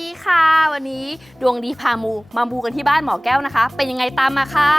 ดีค่ะ วันนี้ดวงดีพามูมามูกันที่บ้านหมอแก้วนะคะ เป็นยังไงตามมาค่ะ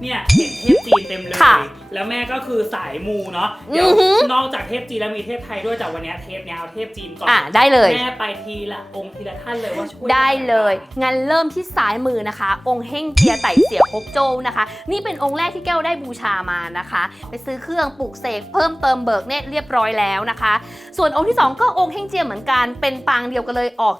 เนี่ยเห็นเทพจีนเต็มเลยค่ะแล้วแม่ก็คือสายมูเนาะเดี๋ยวอือหือนอกจากเทพจีนแล้วมีเทพไทยด้วยแต่วันเนี้ยเทพเนี้ยเอาเทพจีนก่อนอะได้เลย แม่ไปทีละองค์ทีละท่านเลยว่าช่วยได้เลยงไงบ้างงั้นเริ่มที่ซ้ายมือนะคะ องค์เฮ่งเจียไต่เสียฮกโจวนะคะ นี่เป็นองค์แรกที่แก้วได้บูชามานะคะ ไปซื้อเครื่องปลูกเสกเพิ่มเติมเบิกเนตรเรียบร้อยแล้วนะคะ ส่วนองค์ที่สองก็องค์เฮ่งเจียเหมือนกัน เป็นปางเดียวกันเลยออก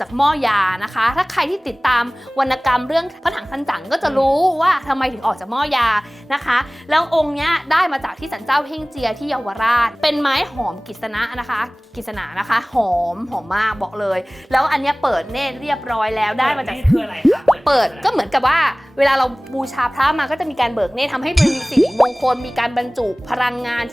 จากหม้อยานะคะ ถ้าใครที่ติดตามวรรณกรรมเรื่องพระถังซันจั๋งก็จะรู้ว่าทำไมถึงออกจากหม้อยานะคะ แล้วองค์เนี้ยได้มาจากที่สันเจ้าเฮ่งเจียที่เยาวราช เป็นไม้หอมกิษณะนะคะ กิษณะนะคะ หอมหอมมากบอกเลย แล้วอันเนี้ยเปิดเนตรเรียบร้อยแล้วได้มาจากนี่คืออะไรคะเปิดก็คืออะไรเหมือนกับว่า เวลาเราบูชาพระมาก็จะมีการเบิกเนตรทำให้มันมีสิริมงคลมีการบรรจุพลังงาน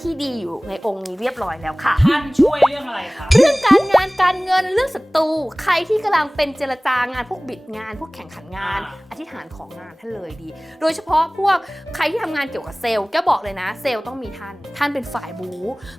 ที่ดีอยู่ในองค์นี้เรียบร้อยแล้วค่ะ ท่านช่วยเรื่องอะไรคะเรื่องการงานการเงินเรื่องศัตรู ใครที่กำลังเป็นเจรจางานพวกบิดงาน พวกแข่งขันงาน อธิษฐานของงานท่านเลยดี โดยเฉพาะพวกใครที่ทำงานเกี่ยวกับเซลล์แกบอกเลยนะเซลล์ต้องมีท่าน ท่านเป็นฝ่ายบู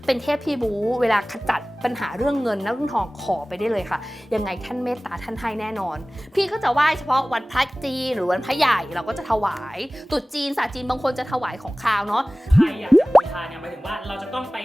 เป็นเทพพี่บูเวลาขจัดปัญหาเรื่องเงินและเรื่องทองขอไปได้เลยค่ะ ยังไงท่านเมตตาท่านให้แน่นอน พี่ก็จะไหว้เฉพาะวันพระจีนหรือวันพระใหญ่เราก็จะถวายตุดจีนศาสตร์จีนบางคนจะถวายของคาวเนาะใครอยากจะบูชาเนี่ยหมายถึงว่าเราจะต้องไป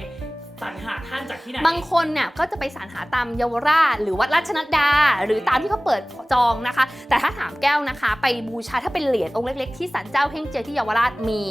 สรรหาท่านจากที่ไหน บางคนเนี่ยก็จะไปสรรหาตามเยาวราช หรือวัดราชนัดดา หรือตามที่เขาเปิดจองนะคะ แต่ถ้าถามแก้วนะคะ ไปบูชาถ้าเป็นเหรียญองค์เล็กๆที่ศาลเจ้าเฮงเจียที่เยาวราชมี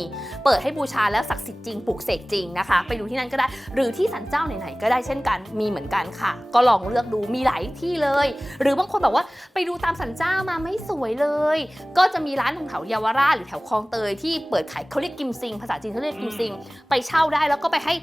เปิดให้บูชาแล้วศักดิ์สิทธิ์จริงปลูกเสกจริงนะคะ ไปดูที่นั่นก็ได้ หรือที่ศาลเจ้าไหนๆก็ได้เช่นกันมีเหมือนกันค่ะ ก็ลองเลือกดูมีหลายที่เลย หรือบางคนบอกว่าไปดูตามศาลเจ้ามาไม่สวยเลย ก็จะมีร้านตรงแถวเยาวราชหรือแถวคลองเตยที่เปิดขายเขาเรียกกิมซิงภาษาจีนเขาเรียกกิมซิง ไปเช่าได้แล้วก็ไปให้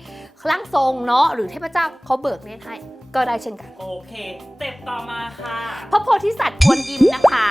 ร่างทรงเนาะหรือเทพเจ้าเขาเบิกเนตรให้ก็ได้เช่นกัน โอเคสเต็ปต่อมาค่ะ พระโพธิสัตว์กวนอิมนะคะ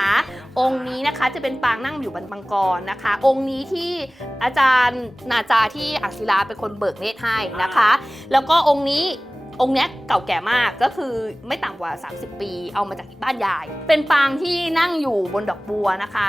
องค์นี้นะคะจะเป็นปางนั่งอยู่บนบังกรนะคะ องค์นี้ที่อาจารย์นาจาที่อักษิลาเป็นคนเบิกเนตรให้นะคะ แล้วก็องค์นี้ องค์นี้เก่าแก่มากก็คือไม่ต่ำกว่า 30 ปี เอามาจากบ้านยาย เป็นปางที่นั่งอยู่บนดอกบัวนะคะ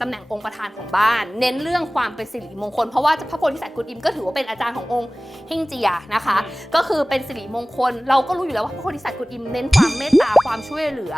ตำแหน่งองค์ประธานของบ้าน เน้นเรื่องความเป็นสิริมงคล เพราะว่าพระโพธิสัตว์กวนอิมก็ถือว่าเป็นอาจารย์ขององค์เฮงเจียนะคะ ก็คือเป็นสิริมงคล เราก็รู้อยู่แล้วว่าพระโพธิสัตว์กุฎอิมเน้นความเมตตาความช่วยเหลือ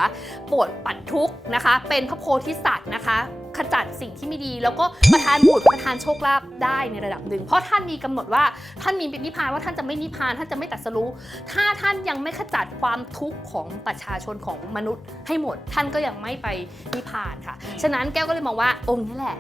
ปวดปัดทุกข์นะคะ เป็นพระโพธิสัตว์นะคะ ขจัดสิ่งที่ไม่ดี แล้วก็ประทานบุตรประทานโชคลาภได้ในระดับหนึ่ง เพราะท่านมีกำหนดว่าท่านมีนิพพานว่าท่านจะไม่นิพพานท่านจะไม่ตรัดสรู้ ถ้าท่านยังไม่ขจัดความทุกข์ของประชาชนของมนุษย์ให้หมด ท่านก็ยังไม่ไปนิพพานค่ะ ฉะนั้นแก้วก็เลยมองว่าองค์นี้แหละ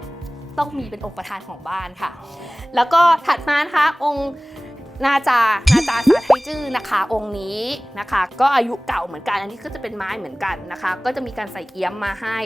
ต้องมีเป็นองค์ประธานของบ้านค่ะ แล้วก็ถัดมานะคะองค์ นาจา นาจาซาไทจื้อนะคะ องค์นี้นะคะ ก็อายุเก่าเหมือนกัน อันนี้ก็จะเป็นไม้เหมือนกันนะคะ ก็จะมีการใส่เอี้ยมมาให้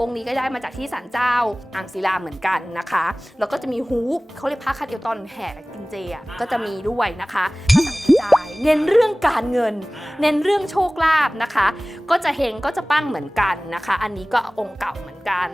องค์นี้ก็ได้มาจากที่ศาลเจ้าอ่างศิลาเหมือนกันนะคะ แล้วก็จะมีฮูปเขาเรียกพระคันเอวตอนแห่กินเจอะก็จะมีด้วยนะคะพระสังฆจายเน้นเรื่องการเงิน เน้นเรื่องโชคลาภนะคะ ก็จะเฮงก็จะปั้งเหมือนกันนะคะ อันนี้ก็องค์เก่าเหมือนกัน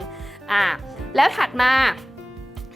อ่าแล้วถัดมา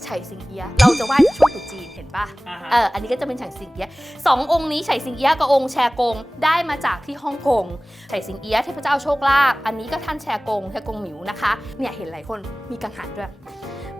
ไฉสิงเอียะเราจะไหว้ช่วงตรุษจีนเห็นปะอ่าฮะ เอออันนี้ก็จะเป็นไฉสิงเอียะสององค์นี้ไฉสิงเอียะกับองค์แชกงได้มาจากที่ฮ่องกงไฉสิงเอียะเทพเจ้าโชคลาภอันนี้ก็ท่านแชกงแชกงหมิวนะคะเนี่ยเห็นหลายคนมีกังหันด้วย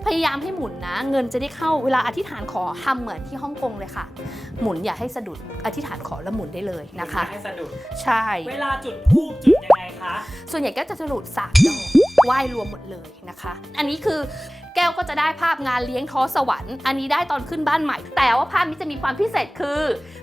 พยายามให้หมุนนะ เงินจะได้เข้าเวลาอธิษฐานขอทำเหมือนที่ฮ่องกงเลยค่ะ หมุนอย่าให้สะดุดอธิษฐานขอแล้วหมุนได้เลยนะคะ ให้สะดุด ใช่ เวลาจุดทูบจุดยังไงคะ ส่วนใหญ่ก็จะสรุปสามดอกไหว้รวมหมดเลยนะคะ อันนี้คือ แก้วก็จะได้ภาพงานเลี้ยงท้อสวรรค์อันนี้ได้ตอนขึ้นบ้านใหม่ แต่ว่าภาพนี้จะมีความพิเศษคือ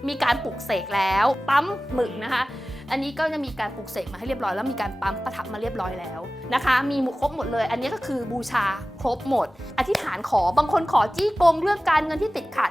มีการปลุกเสกแล้วปั๊มหมึกนะคะ อันนี้ก็จะมีการปลุกเสกมาให้เรียบร้อยแล้วมีการปั๊มประทับมาเรียบร้อยแล้วนะคะ มีหมดครบหมดเลย อันนี้ก็คือบูชาครบหมด อธิษฐานขอบางคนขอจี้กงเรื่องการเงินที่ติดขัด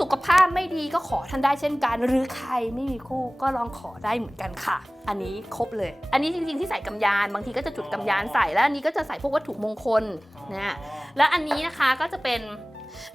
สุขภาพไม่ดีก็ขอท่านได้เช่นกัน หรือใครไม่มีคู่ก็ลองขอได้เหมือนกันค่ะ อันนี้ครบเลย อันนี้จริงๆที่ใส่กำยานบางทีก็จะจุดกำยานใส่แล้วอันนี้ก็จะใส่พวกวัตถุมงคลนะแล้วอันนี้นะคะก็จะเป็น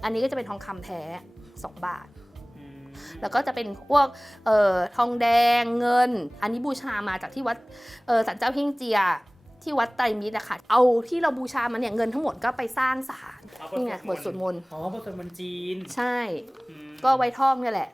อันนี้ก็จะเป็นทองคำแท้ 2 บาท แล้วก็จะเป็นพวกเอ่อทองแดงเงิน อันนี้บูชามาจากที่วัดเอ่อสันเจ้าเฮงเจียที่วัดไตรมิตรอะค่ะ เอาที่เราบูชามาเนี่ยเงินทั้งหมดก็ไปสร้างศาลเอานี่ไงบทสวดมนต์ อ๋อบทสวดมนต์จีน ใช่อืมก็ไว้ท่องเนี่ยแหละ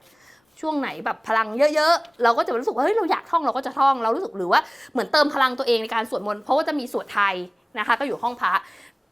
ช่วงไหนแบบพลังเยอะๆ เราก็จะรู้สึกว่าเฮ้ยเราอยากท่องเราก็จะท่อง เรารู้สึกหรือว่าเหมือนเติมพลังตัวเองในการสวดมนต์ เพราะว่าจะมีสวดไทยนะคะ ก็อยู่ห้องพระ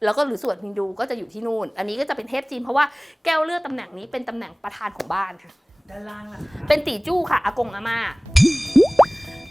แล้วก็หรือสวดฮินดูก็จะอยู่ที่นู่น อันนี้ก็จะเป็นเทพจีนเพราะว่าแก้วเลือกตำแหน่งนี้เป็นตำแหน่งประธานของบ้านค่ะ ด้านล่างล่ะคะเป็นตีจู้ค่ะอากงอาม่า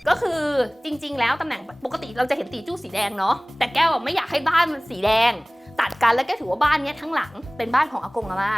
ก็คือจริง ๆ แล้วตำแหน่งปกติเราจะเห็นตีจู้สีแดงเนาะแต่แก้วอะไม่อยากให้บ้านมันสีแดง ตัดกันแล้วแก้วถือว่าบ้านเนี้ยทั้งหลังเป็นบ้านของอากงอาม่า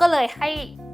ก็เลยให้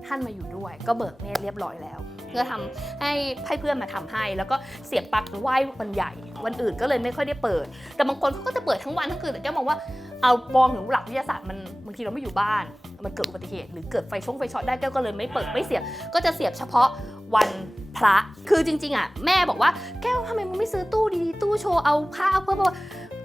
ท่านมาอยู่ด้วย ก็เบิกเนตรเรียบร้อยแล้วเพื่อทำให้ให้เพื่อนมาทำให้ แล้วก็เสียบปลั๊กไหว้วันใหญ่ วันอื่นก็เลยไม่ค่อยได้เปิด แต่บางคนเขาก็จะเปิดทั้งวันทั้งคืนแต่แก้วมองว่าเอามองถึงหลักวิทยาศาสตร์มันบางทีเราไม่อยู่บ้าน มันเกิดอุบัติเหตุหรือเกิดไฟชงไฟช็อตได้แก้วก็เลยไม่เปิดไม่เสียบ ก็จะเสียบเฉพาะวันพระ คือจริง ๆ อะ แม่บอกว่าแก้วทำไมมึงไม่ซื้อตู้ดีๆ ตู้โชว์เอาผ้าเอาเพื่อว่า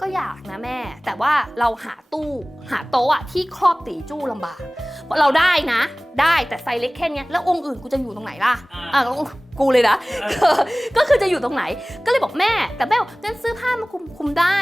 ก็อยากนะแม่ แต่ว่าเราหาตู้หาโต๊ะอะที่ครอบตีจู้ลำบากเพราะเราได้นะ ได้แต่ไซส์เล็กแค่เนี้ยแล้วองค์อื่นกูจะอยู่ตรงไหนล่ะอ่าอะกูเลยนะเออก็คือจะอยู่ตรงไหน ก็เลยบอกแม่ แต่แม่บอกงั้นซื้อผ้ามาคุมคุมได้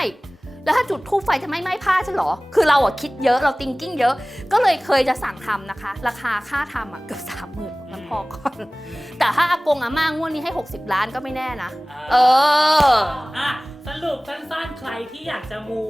แล้วถ้าจุดทูบไฟจะไม่ไหม้ผ้าฉันเหรอ คือเราอะคิดเยอะเราติงกิ้งเยอะ ก็เลยเคยจะสั่งทำนะคะ ราคาค่าทำอะเกือบสามหมื่นมันพอก่อน แต่ถ้าอากงอาม่างวดนี้ให้ 60 ล้านก็ไม่แน่นะ เออ อะ สรุปสั้นๆ ใครที่อยากจะมู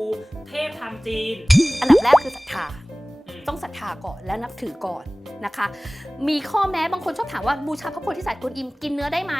เทพทางจีน อันดับแรกคือศรัทธาอืมต้องศรัทธาก่อนและนับถือก่อนนะคะ มีข้อแม้บางคนชอบถามว่าบูชาพระโพธิสัตว์กวนอิมกินเนื้อได้ไหม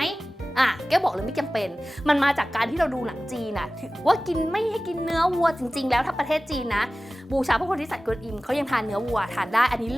อะแกบอกเลยไม่จำเป็น มันมาจากการที่เราดูหนังจีนนะถือว่ากินไม่ให้กินเนื้อวัวจริง ๆ แล้วถ้าประเทศจีนนะ บูชาพระโพธิสัตว์กวนอิมเขายังทานเนื้อวัวทานได้ อันนี้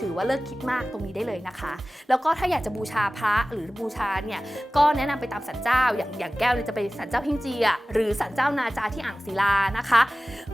ถือว่าเลิกคิดมากตรงนี้ได้เลยนะคะ แล้วก็ถ้าอยากจะบูชาพระหรือบูชาเนี่ยก็แนะนำไปตามสันเจ้า อย่างอย่างแก้วเนี่ยจะไปสันเจ้าพิงจียหรือสันเจ้านาจาที่อ่างศิลานะคะ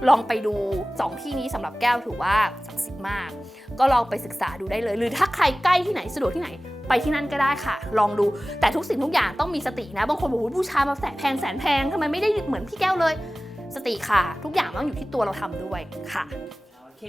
ลองไปดูสองที่นี้สำหรับแก้วถือว่าศักดิ์สิทธิ์มาก ก็ลองไปศึกษาดูได้เลย หรือถ้าใครใกล้ที่ไหนสะดวกที่ไหน ไปที่นั่นก็ได้ค่ะ ลองดูแต่ทุกสิ่งทุกอย่างต้องมีสตินะ บางคนบอกว่าผู้ชายมาแสนแพงแสนแพงทำไมไม่ได้เหมือนพี่แก้วเลย สติค่ะ ทุกอย่างต้องอยู่ที่ตัวเราทำด้วยค่ะโอเค